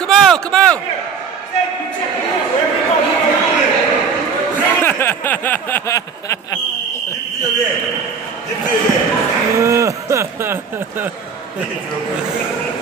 come on, come on.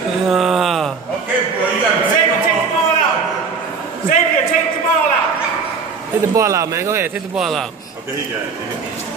Okay, boy, you gotta take Xavier, take the ball out. Xavier, take the ball out. take the ball out, man. Go ahead, take the ball out. Okay, he got it. He got it.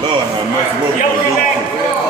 Lord, how much work Yo, we get do. back.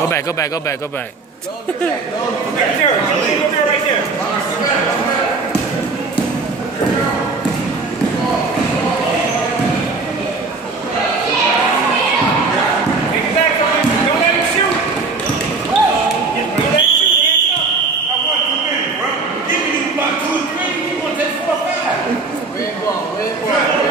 Go back, go back, go back, go back. There. Leave there right there.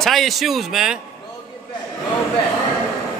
Tie your shoes, man. Go Get back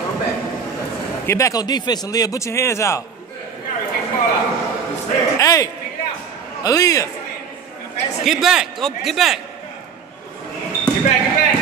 Go back. Get back on defense, Aaliyah. Put your hands out. Gary, take the ball out. Hey. Aaliyah, get back. Go, get back. Get back, get back.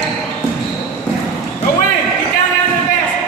Go in. Get down out of the basket.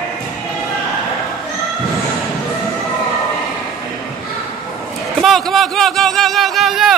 Come on, come on, come on, go, go, go, go, go.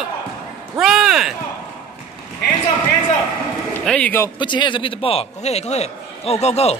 Run. Hands up, hands up. There you go. Put your hands up, get the ball. Go ahead, go ahead. Go, go, go.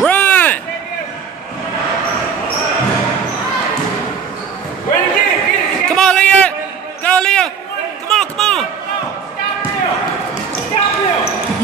Run! Come on, Leah! Go, Leah! Come on, come on!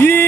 Yeah!